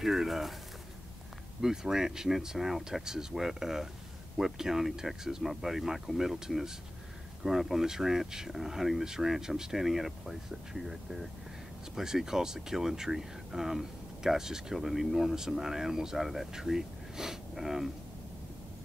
here at uh, Booth Ranch in Encinal, Texas, Webb, uh, Webb County, Texas. My buddy Michael Middleton is growing up on this ranch, uh, hunting this ranch. I'm standing at a place, that tree right there. It's a place he calls the Killing Tree. Um, guy's just killed an enormous amount of animals out of that tree. Um,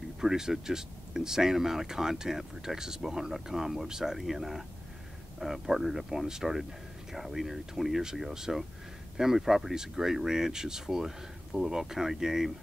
he produced a just insane amount of content for TexasBowhunter.com website. He and I uh, partnered up on and started, golly, nearly 20 years ago. So Family Property is a great ranch. It's full of full of all kind of game,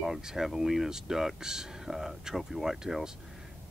hogs, javelinas, ducks, uh, trophy whitetails.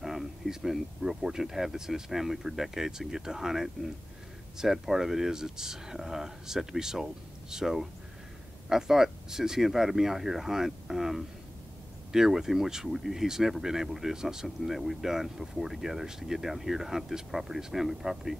Um, he's been real fortunate to have this in his family for decades and get to hunt it. And sad part of it is it's uh, set to be sold. So I thought since he invited me out here to hunt um, deer with him, which he's never been able to do, it's not something that we've done before together, is to get down here to hunt this property, his family property.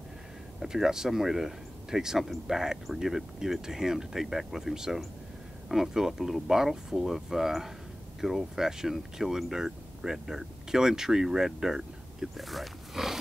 I figure out some way to take something back or give it give it to him to take back with him. So I'm gonna fill up a little bottle full of uh, good old-fashioned killing dirt, red dirt, killing tree red dirt. Get that right.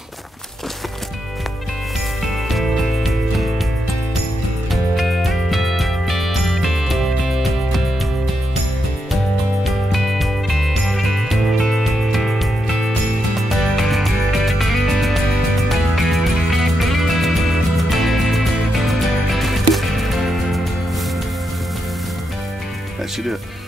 That should do it.